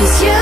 Cause you.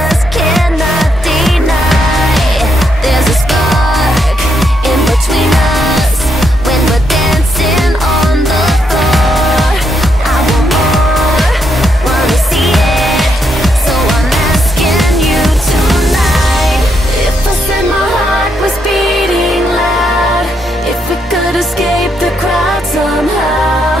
escape the crowd somehow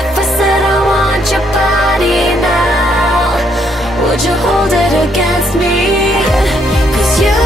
If I said I want your body now Would you hold it against you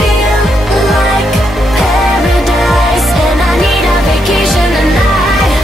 feel like paradise And I need a vacation tonight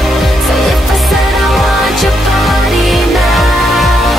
So if I said I want your body now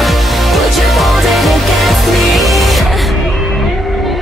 Would you hold it against me?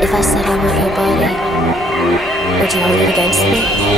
If I said I want your body Would you hold it against me?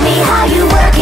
me how you work